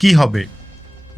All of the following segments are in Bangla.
কি হবে?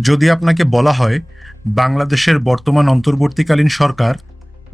যদি আপনাকে বলা হয়, বাংলাদেশের বর্তমান অন্তর্বর্তীকালীন সরকার,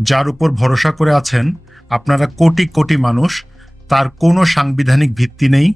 যার উপর ভরসা করে আছেন আপনারা কোটি কোটি মানুষ, তার কোনো সাংবিধানিক ভিত্তি নেই?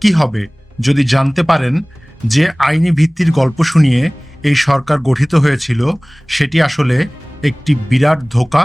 কি হবে? যদি জানতে পারেন যে আইনি ভিত্তির গল্প শুনিয়ে এই সরকার গঠিত হয়েছিল, সেটি আসলে একটি বিরাট ধোকা?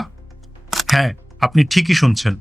হ্যাঁ আপনি ঠিকই শুনছেন।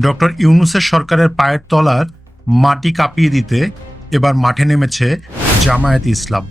ডক্টর ইউনুসের সরকারের পায়ের তলার মাটি কাঁপিয়ে দিতে এবার মাঠে নেমেছে জামায়াত ইসলাম।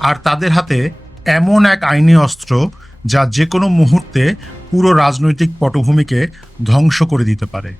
আর তাদের হাতে এমন এক আইনি অস্ত্র যা যে কোনো মুহূর্তে পুরো রাজনৈতিক পটভূমিকে ধ্বংস করে দিতে পারে।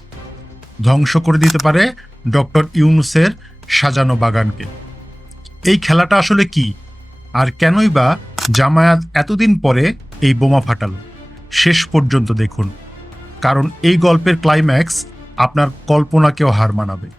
ধ্বংস করে দিতে পারে ডক্টর ইউনুসের সাজানো বাগানকে। এই খেলাটা আসলে কি? আর কেনই বা জামায়াত এতদিন পরে এই বোমা ফাটাল? শেষ পর্যন্ত দেখুন। কারণ এই গল্পের ক্লাইম্যাক্স আপনার কল্পনাকেও হার মানাবে।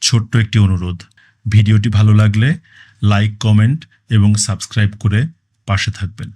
ছোট্ট একটি অনুরোধ। ভিডিওটি ভালো লাগলে লাইক, কমেন্ট এবং সাবস্ক্রাইব করে পাশে থাকবেন।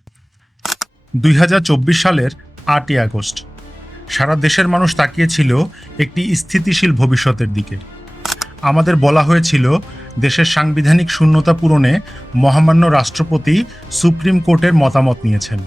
দুই হাজার চব্বিশ সালের আটই আগস্ট। সারা দেশের মানুষ তাকিয়েছিল একটি স্থিতিশীল ভবিষ্যতের দিকে। আমাদের বলা হয়েছিল, দেশের সাংবিধানিক শূন্যতা পূরণে মহামান্য রাষ্ট্রপতি সুপ্রিম কোর্টের মতামত নিয়েছেন।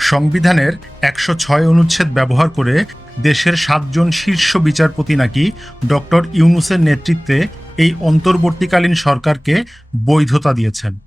সংবিধানের একশো ছয় অনুচ্ছেদ ব্যবহার করে দেশের সাতজন শীর্ষ বিচারপতি নাকি ডক্টর ইউনুসের নেতৃত্বে এই অন্তর্বর্তীকালীন সরকারকে বৈধতা দিয়েছেন।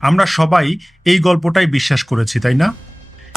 আমরা সবাই এই গল্পটাই বিশ্বাস করেছি, তাই না?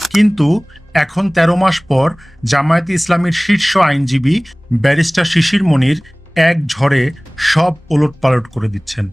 কিন্তু এখন ১৩ মাস পর জামায়াতে ইসলামের শীর্ষ আইনজীবী ব্যারিস্টার শিশির মনির এক ঝড়ে সব ওলটপালট করে দিচ্ছেন।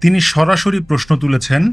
তিনি সরাসরি প্রশ্ন তুলেছেন,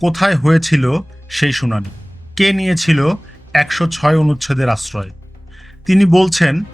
কোথায় হয়েছিল সেই শুনানি? কে নিয়েছিল একশো ছয় অনুচ্ছেদের আশ্রয়? তিনি বলছেন,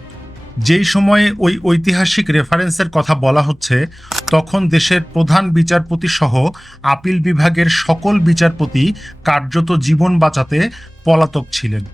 যেই সময়ে ওই ঐতিহাসিক রেফারেন্সের কথা বলা হচ্ছে, তখন দেশের প্রধান বিচারপতি সহ আপিল বিভাগের সকল বিচারপতি কার্যত জীবন বাঁচাতে পলাতক ছিলেন।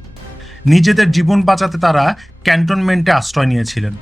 নিজেদের জীবন বাঁচাতে তারা ক্যান্টনমেন্টে আশ্রয় নিয়েছিলেন।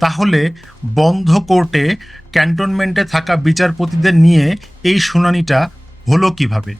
তাহলে বন্ধ কোর্টে ক্যান্টনমেন্টে থাকা বিচারপতিদের নিয়ে এই শুনানিটা হলো কীভাবে?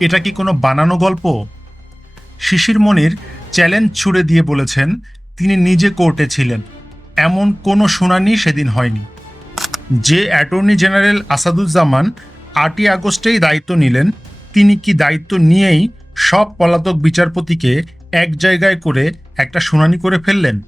এটা কি কোনো বানানো গল্প? শিশির মনির চ্যালেঞ্জ ছুড়ে দিয়ে বলেছেন, তিনি নিজে কোর্টে ছিলেন। এমন কোনো শুনানি সেদিন হয়নি। যে অ্যাটর্নি জেনারেল আসাদুজ্জামান আটই আগস্টেই দায়িত্ব নিলেন, তিনি কি দায়িত্ব নিয়েই সব পলাতক বিচারপতিকে এক জায়গায় করে একটা শুনানি করে ফেললেন?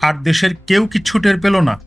আর দেশের কেউ কিচ্ছু টের পেল না।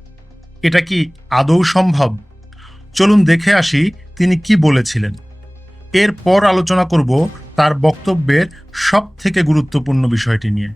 এটা কি আদৌ সম্ভব? চলুন দেখে আসি তিনি কি বলেছিলেন। এরপর আলোচনা করব তার বক্তব্যের সব থেকে গুরুত্বপূর্ণ বিষয়টি নিয়ে।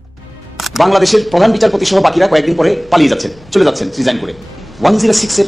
বাংলাদেশের প্রধান বিচারপতি সহ বাকিরা কয়েকদিন পরে পালিয়ে যাচ্ছেন, চলে যাচ্ছেন রিজাইন করে। ওয়ান জিরো সিক্সের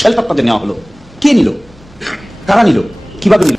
শেল্টার তাদের নেওয়া হলো। কে নিল? কারা নিল? কীভাবে নিল?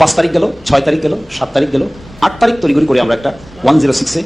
পাঁচ তারিখ গেল, ছয় তারিখ গেল, সাত তারিখ গেল, আট তারিখ তৈরি করে আমরা একটা ওয়ান জিরো সিক্সে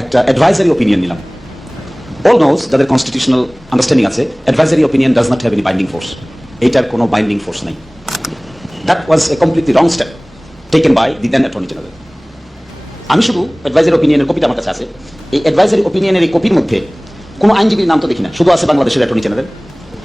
একটা অ্যাডভাইজারি ওপিনিয়ন নিলাম। অল নোজ যাদের কনস্টিটিউশনাল আন্ডারস্ট্যান্ডিং আছে advisory opinion does not have any binding force এইটার কোনো বাইন্ডিং ফোর্স নাই। That was a completely wrong step taken by the then attorney general আমি শুধু অ্যাডভাইজারি ওপিনিয়নের কপিটা আমার কাছে আছে। এই অ্যাডভাইজারি ওপিনিয়নের এই কপির মধ্যে কোনো আইনজীবীর নাম তো দেখি না। শুধু আছে বাংলাদেশের অ্যাটর্নি জেনারেল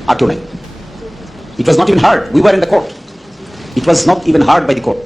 আর কেউ নাই। It was not even heard we were in the court it was not even heard by the court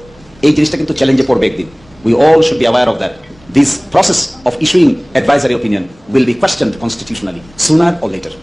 এই জিনিসটা কিন্তু চ্যালেঞ্জে পড়বে একদিন। We all should be aware of that this process of issuing advisory opinion will be questioned constitutionally sooner or later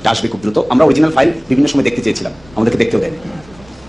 এটা আসবে খুব দ্রুত। আমরা অরিজিনাল ফাইল বিভিন্ন সময় দেখতে চেয়েছিলাম। আমাদেরকে দেখতেও দেয়নি।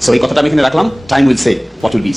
সো এই কথাটা আমি এখানে রাখলাম time will say what will be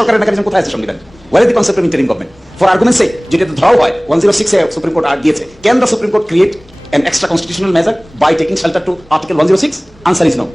সরকারের কোথায় আছে সংবিধান? Where is the concept of interim government for argument say যেটা ধরাও হয় one zero six supreme court আর দিয়েছে can the supreme court create an extra constitutional measure by taking shelter to article 106 answer is no.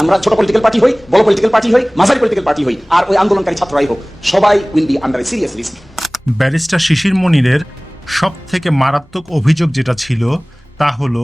আমরা ছোট পলিটিক্যাল পার্টি হই, বড় পলিটিক্যাল পার্টি হই, মাঝারি পলিটিক্যাল পার্টি হই, আর ওই আন্দোলনকারী ছাত্ররাই হোক, সবাই will be under serious risk barrister Shishir মনিরের সব থেকে মারাত্মক অভিযোগ যেটা ছিল, তা হলো,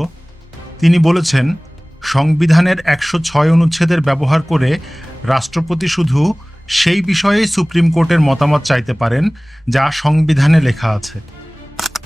তিনি বলেছেন সংবিধানের একশো ছয় অনুচ্ছেদের ব্যবহার করে রাষ্ট্রপতি শুধু সেই বিষয়েই সুপ্রিম কোর্টের মতামত চাইতে পারেন যা সংবিধানে লেখা আছে।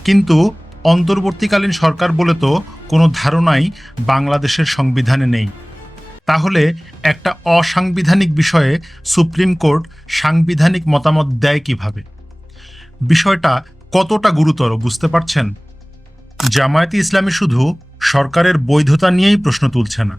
কিন্তু অন্তর্বর্তীকালীন সরকার বলে তো কোনো ধারণাই বাংলাদেশের সংবিধানে নেই। তাহলে একটা অসাংবিধানিক বিষয়ে সুপ্রিম কোর্ট সাংবিধানিক মতামত দেয় কীভাবে? বিষয়টা কতটা গুরুতর, বুঝতে পারছেন? জামায়াতে ইসলামী শুধু সরকারের বৈধতা নিয়েই প্রশ্ন তুলছে না।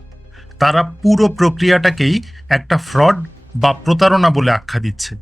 তারা পুরো প্রক্রিয়াটাকেই একটা ফ্রড বা প্রতারণা বলে আখ্যা দিচ্ছে।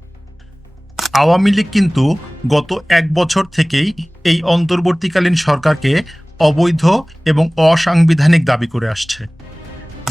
আওয়ামী লীগ কিন্তু গত এক বছর থেকেই এই অন্তর্বর্তীকালীন সরকারকে অবৈধ এবং অসাংবিধানিক দাবি করে আসছে।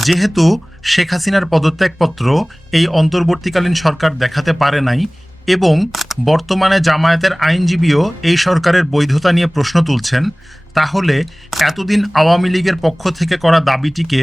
যেহেতু শেখ হাসিনার পদত্যাগপত্র এই অন্তর্বর্তীকালীন সরকার দেখাতে পারে নাই এবং বর্তমানে জামায়াতের আইনজীবীও এই সরকারের বৈধতা নিয়ে প্রশ্ন তুলছেন তাহলে এতদিন আওয়ামী লীগের পক্ষ থেকে করা দাবিটিকে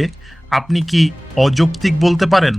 আপনি কি অযৌক্তিক বলতে পারেন?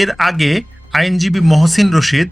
এর আগে আইনজীবী মহসিন রশিদ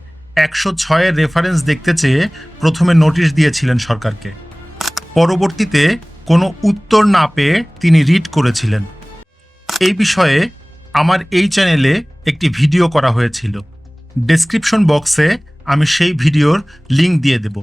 একশো ছয়ের রেফারেন্স দেখতে চেয়ে প্রথমে নোটিশ দিয়েছিলেন সরকারকে। পরবর্তীতে কোনো উত্তর না পেয়ে তিনি রিট করেছিলেন। এই বিষয়ে আমার এই চ্যানেলে একটি ভিডিও করা হয়েছিল। ডেসক্রিপশন বক্সে আমি সেই ভিডিওর লিংক দিয়ে দেব।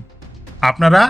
আপনারা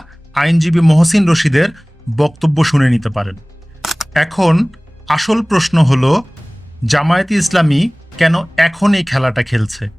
আইনজীবী মহসিন রশিদের বক্তব্য শুনে নিতে পারেন। এখন আসল প্রশ্ন হলো, জামায়াতে ইসলামী কেন এখন এই খেলাটা খেলছে?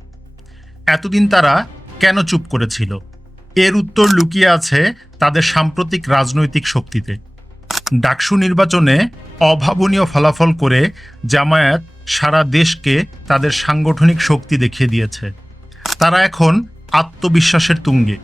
এতদিন তারা কেন চুপ করেছিল? এর উত্তর লুকিয়ে আছে তাদের সাম্প্রতিক রাজনৈতিক শক্তিতে। ডাকসু নির্বাচনে অভাবনীয় ফলাফল করে জামায়াত সারা দেশকে তাদের সাংগঠনিক শক্তি দেখিয়ে দিয়েছে। তারা এখন আত্মবিশ্বাসের তুঙ্গে।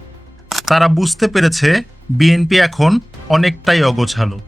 তারা বুঝতে পেরেছে বিএনপি এখন অনেকটাই অগোছালো।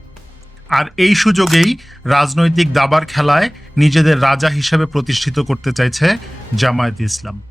আর এই সুযোগেই রাজনৈতিক দাবার খেলায় নিজেদের রাজা হিসেবে প্রতিষ্ঠিত করতে চাইছে জামায়াত ইসলাম।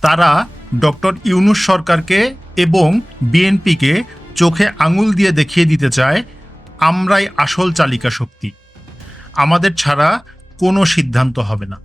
তারা ডক্টর ইউনুস সরকারকে এবং বিএনপিকে চোখে আঙুল দিয়ে দেখিয়ে দিতে চায়, আমরাই আসল চালিকা শক্তি। আমাদের ছাড়া কোনো সিদ্ধান্ত হবে না।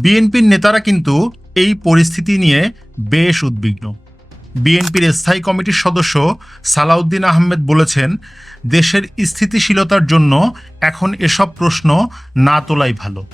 বিএনপির নেতারা কিন্তু এই পরিস্থিতি নিয়ে বেশ উদ্বিগ্ন। বিএনপির স্থায়ী কমিটির সদস্য সালাউদ্দিন আহমেদ বলেছেন, দেশের স্থিতিশীলতার জন্য এখন এসব প্রশ্ন না তোলাই ভালো।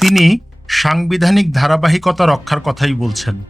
তিনি সাংবিধানিক ধারাবাহিকতা রক্ষার কথাই বলছেন।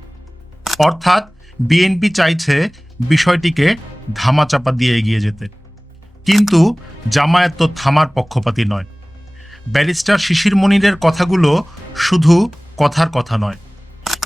অর্থাৎ বিএনপি চাইছে বিষয়টিকে ধামাচাপা দিয়ে এগিয়ে যেতে। কিন্তু জামায়াত তো থামার পক্ষপাতি নয়। ব্যারিস্টার শিশির মনিরের কথাগুলো শুধু কথার কথা নয়।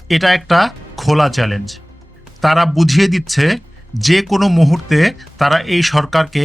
এটা একটা খোলা চ্যালেঞ্জ। তারা বুঝিয়ে দিচ্ছে যে কোনো মুহূর্তে তারা এই সরকারকে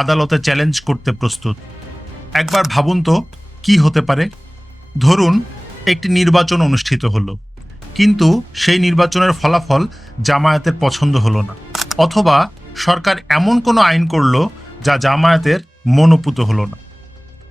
আদালতে চ্যালেঞ্জ করতে প্রস্তুত। একবার ভাবুন তো, কি হতে পারে? ধরুন, একটি নির্বাচন অনুষ্ঠিত হলো, কিন্তু সেই নির্বাচনের ফলাফল জামায়াতের পছন্দ হলো না, অথবা সরকার এমন কোনো আইন করল যা জামায়াতের মনোপুত হলো না।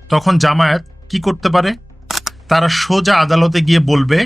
তখন জামায়াত কি করতে পারে? তারা সোজা আদালতে গিয়ে বলবে,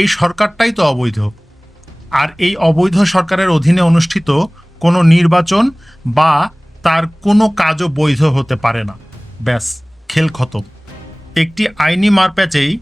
এই সরকারটাই তো অবৈধ। আর এই অবৈধ সরকারের অধীনে অনুষ্ঠিত কোনো নির্বাচন বা তার কোনো কাজও বৈধ হতে পারে না। ব্যাস, খেল খতম। একটি আইনি মারপ্যাচেই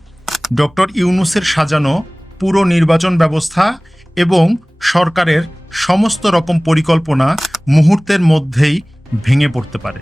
ডক্টর ইউনুসের সাজানো পুরো নির্বাচন ব্যবস্থা এবং সরকারের সমস্ত রকম পরিকল্পনা মুহূর্তের মধ্যেই ভেঙে পড়তে পারে।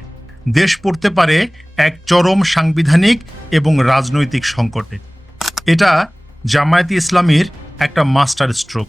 দেশ পড়তে পারে এক চরম সাংবিধানিক এবং রাজনৈতিক সংকটে। এটা জামায়াতি ইসলামীর একটা মাস্টার স্ট্রোক।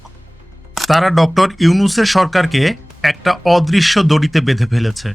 তারা ডক্টর ইউনুসের সরকারকে একটা অদৃশ্য দড়িতে বেঁধে ফেলেছে।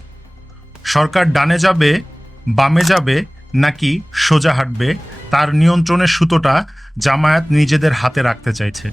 সরকার ডানে যাবে, বামে যাবে, নাকি সোজা হাঁটবে, তার নিয়ন্ত্রণের সুতোটা জামায়াত নিজেদের হাতে রাখতে চাইছে।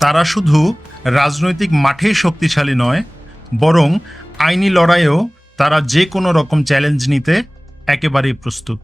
তারা শুধু রাজনৈতিক মাঠেই শক্তিশালী নয়, বরং আইনি লড়াইয়েও তারা যে কোনো রকম চ্যালেঞ্জ নিতে একেবারেই প্রস্তুত।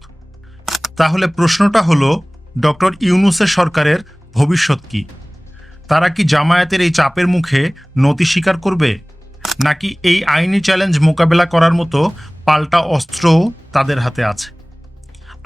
তাহলে প্রশ্নটা হলো, ডক্টর ইউনুসের সরকারের ভবিষ্যৎ কী? তারা কি জামায়াতের এই চাপের মুখে নতি স্বীকার করবে? নাকি এই আইনি চ্যালেঞ্জ মোকাবেলা করার মতো পাল্টা অস্ত্রও তাদের হাতে আছে?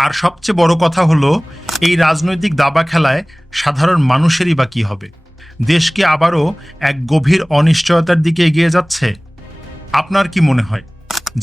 আর সবচেয়ে বড় কথা হলো, এই রাজনৈতিক দাবা খেলায় সাধারণ মানুষেরই বা কী হবে? দেশ কি আবারও এক গভীর অনিশ্চয়তার দিকে এগিয়ে যাচ্ছে? আপনার কি মনে হয়,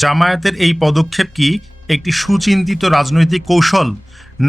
জামায়াতের এই পদক্ষেপ কি একটি সুচিন্তিত রাজনৈতিক কৌশল,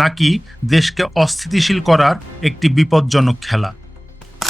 নাকি দেশকে অস্থিতিশীল করার একটি বিপজ্জনক খেলা?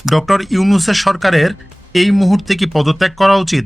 ডক্টর ইউনুসের সরকারের এই মুহূর্তে কি পদত্যাগ করা উচিত,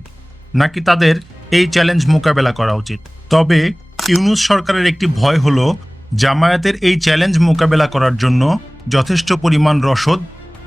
নাকি তাদের এই চ্যালেঞ্জ মোকাবেলা করা উচিত? তবে ইউনুস সরকারের একটি ভয় হলো, জামায়াতের এই চ্যালেঞ্জ মোকাবেলা করার জন্য যথেষ্ট পরিমাণ রসদ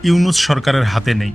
ইউনুস সরকারের হাতে নেই।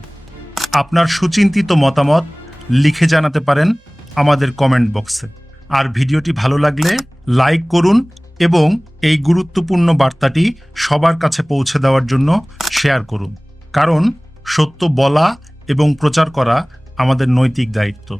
আপনার সুচিন্তিত মতামত লিখে জানাতে পারেন আমাদের কমেন্ট বক্সে। আর ভিডিওটি ভালো লাগলে লাইক করুন এবং এই গুরুত্বপূর্ণ বার্তাটি সবার কাছে পৌঁছে দেওয়ার জন্য শেয়ার করুন। কারণ সত্য বলা এবং প্রচার করা আমাদের নৈতিক দায়িত্ব।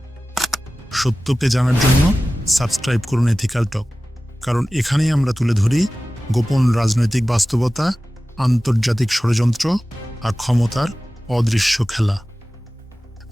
সত্যকে জানার জন্য সাবস্ক্রাইব করুন এথিক্যাল টক, কারণ এখানেই আমরা তুলে ধরি গোপন রাজনৈতিক বাস্তবতা, আন্তর্জাতিক ষড়যন্ত্র আর ক্ষমতার অদৃশ্য খেলা।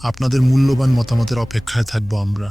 আপনাদের মূল্যবান মতামতের অপেক্ষায় থাকব আমরা।